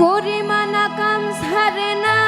করে মানা কাম সারে না।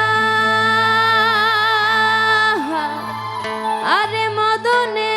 আরে মদনে।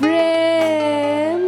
প্রেম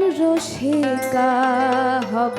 হব।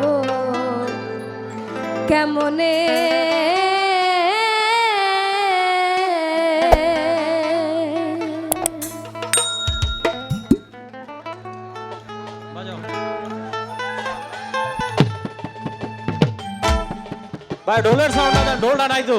ಬಾ ಡೋಲರ್ ಸೌಂಡ್ ಅದ ಡೋಲ್ಡಾಣ ಆಯ್ತು.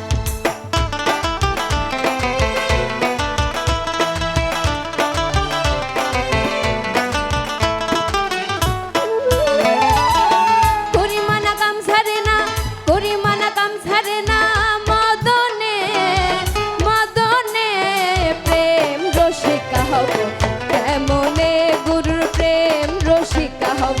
হব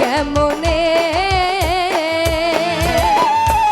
কেমনে?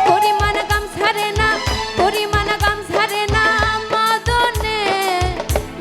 পরিমানা কাম ছাড়ে না পরিমানা কাম ছাড়ে না, মদনে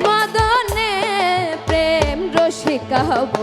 মদনে প্রেম রসিকা হব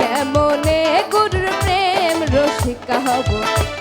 কেমনে? গুরুর প্রেম রসিকা হব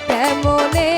কেমনে?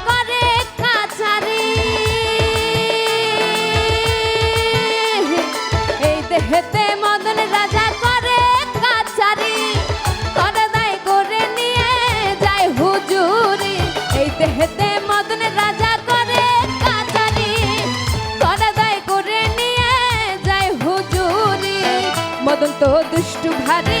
দুষ্টু ভারী,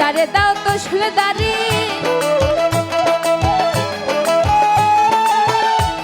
তারে দাও তো শুলেদারি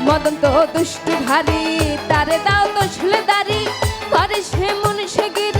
মদন তো দুষ্টু ভারী, তারে দাও তো শুলেদারি করে সে মন সে গিরি